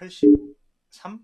83? 2?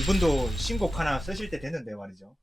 이분도 신곡 하나 쓰실 때 됐는데 말이죠.